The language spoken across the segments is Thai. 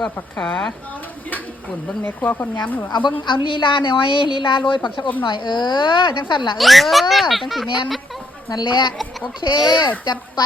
ว่าผักขาปุ่นเบิ้งในครัวคนงามเหรอเอาเบิ้งเอาลีลาหน่อยลีลาโรยผักชะอมหน่อยเออจังสั่นล่ะเออจังสีแมนนั่นแหละโอเค จัดไป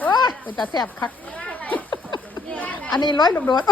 โอ้ยเป็นตาแสบคัก อันนี้ร้อยลูกโดด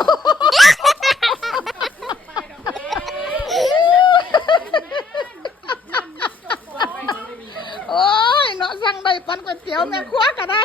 โอ้ยเนาะสั่งได้ปันก๋วย เตี๋ยวแม่ครัวก็ได้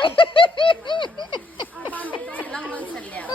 ลองเบิ่งเสร็จแล้ว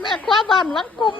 แม่คว้าบ้านหลังกลุ่ม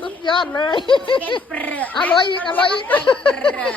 สุดยอดเลย เก่งเปรอะอร่อยอีกอร่อยอีก เก่งเปรอะ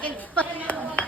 เก่งเปรอะ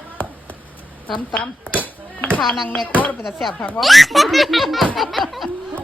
ตำตำพานางแม่ครัวเป็นแต่แซ่บค่ะเพราะ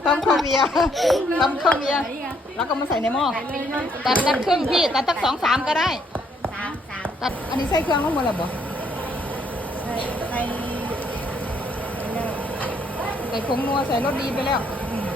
ตำข้าวเบียร์ตำข้าวเบียร์แล้วก็มาใส่ในหม้อตัดตัดครึ่งพี่ตัดตักสองสามก็ได้ สามสามตัดอันนี้ใส่เครื่องลงหมดแล้วบ่ ใส่ใส่ผงนัวใส่รสดีไปแล้วอืม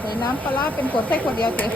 ใส่น้ำปลาร้าเป็นขวดใส่ขวดเดียวเจ๊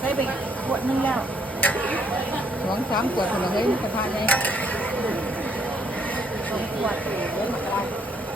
ใส่ไปขวดนึงแล้วสองสามขวดคนละเฮ้ยกระทะไงสองขวด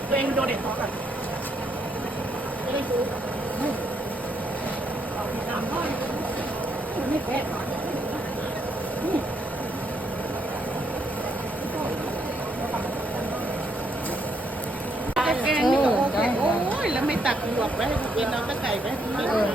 ตัวเองโดนเด็ดพอกัน แกงนี่ก็โอเคโอ้ยแล้วไม่ตักหยวกไว้ให้กินเอาตะไก่ไว้ให้กินเออ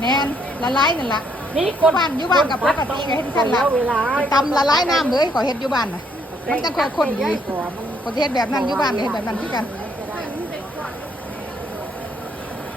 แมนละลายนั่นล่ะนี่กบ้านอยู่บ้านกับปกติก็เฮ็ดสั่นล่ะตำละลายน้ำเลยขอเฮ็ดอยู่บ้านน่ะมันจังค่อยคนดีคนเฮ็ดแบบนั้นอยู่บ้านเฮ็ดแบบนั้นคือกัน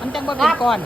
มันจังบ่เป็นก้อน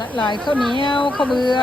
ละลายข้าวเหนียวข้าวเบือ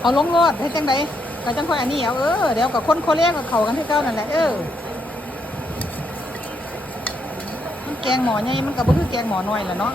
เอาลงรถให้จังไดก็จังค่อยอันนี้เอาเออเดี๋ยวกับคนโคเรียกับเขากันที่เก้านั่นแหละเออมันแกงหมอใหญ่มันก็บ่คือแกงหมอน้อยล่ะเนาะ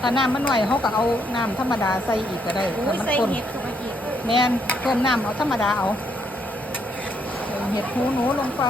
ถ้าน้ำมันหน่อยเขาก็เอาน้ำธรรมดาใส่อีกก็ได้ถ้ามันใส่ข้นเห็ดเข้าไปอีกแมนเพิ่มน้ำเอาธรรมดาเอา เห็ดหูหนูลงไป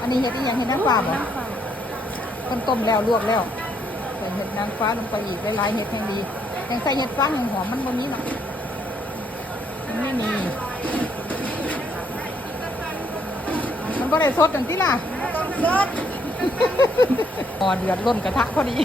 อันนี้เห็ดอีหยังเห็ดนางฟ้าบ่ต้นต้มแล้วลวกแล้วใส่เห็ดนางฟ้าลงไปอีกหลายๆเห็ดแห่งดีแห่งใส่เห็ดฟ้าแห่งหอมมันบนนี้น่อยมันไม่มี มันก็ได้สดจังที่ล่ะรส พอเดือดล้นกระทะพอดี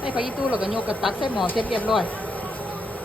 ให้พายีตู้เราก็โยกกระตักใส่หม้อเสร็จเรียบร้อย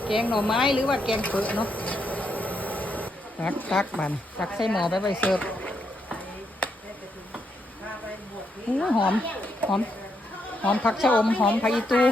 แกงหน่อไม้หรือว่าแกงเปื่อเนาะ ตักตักบันตักใส่หม้อไปไปเสิร์ฟอู้หอม หอม หอมผักชะอม หอมผักอีตู้